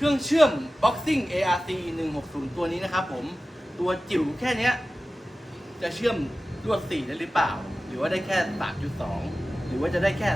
เครื่องเชื่อม Boxing ARC 160 ตัวนี้นะครับผม ตัวจิ๋วแค่เนี้ยจะเชื่อมลวด 4 ได้หรือเปล่า หรือว่าได้แค่ 3.2 หรือว่าจะได้แค่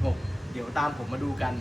2.6 เดี๋ยวตามผมมาดูกัน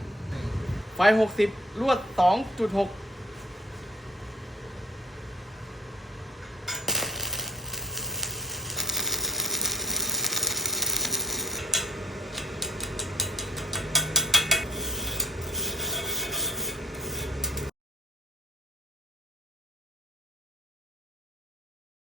ไฟ 60 ลวด 2.6 ส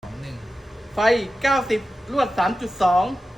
องหนึ่ง ไฟ 90 ลวด 3.2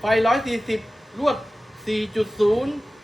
ไฟ 140 ลวด 4.0